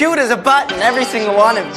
Cute as a button, every single one of you.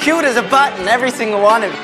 Cute as a button, every single one of you.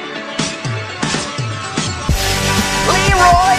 Leroy!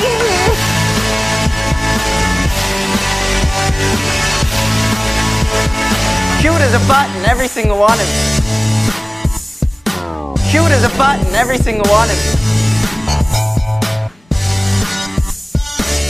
Cute as a button, every single one of you. Cute as a button, every single one of you.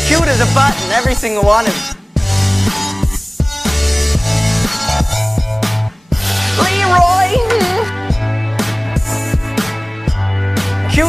Cute as a button, every single one of you.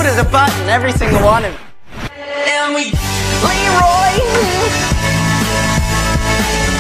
Cute as a button, every single one of you. And we Leroy!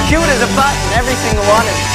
Cute as a button, every single one of you.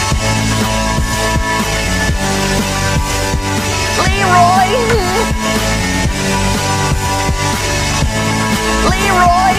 Leroy! Leroy!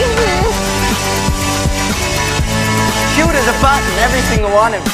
Cute as a button, every single one of you.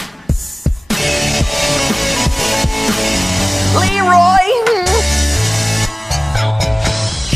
Leroy!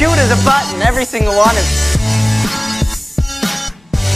Cute as a button, every single one you.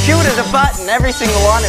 Cute as a button, every single one you.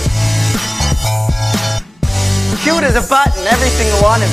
Cute as a button, every single one you.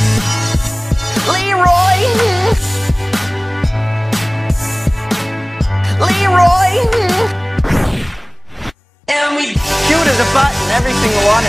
Leroy! Leroy! And we Cute as a button, every single one.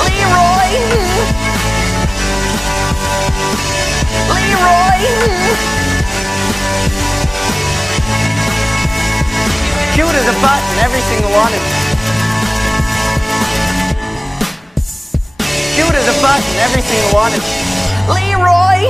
Leroy! Leroy! Button, every single one of you. Cute as a button, every single one of you. Leroy!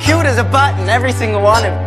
Cute as a button, every single one of you.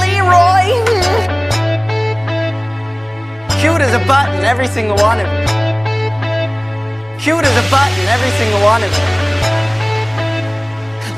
Leroy! Cute as a button, every single one of you. Cute as a button, every single one of you.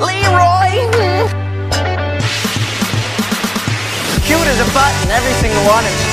Leroy! A button, every single one of you.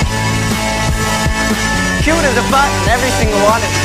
Cute as a button, every single one of you.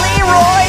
Leroy!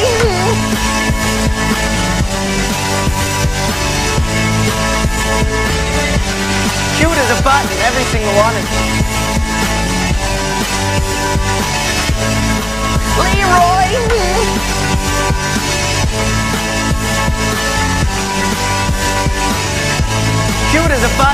Cute as a button, every single one of you.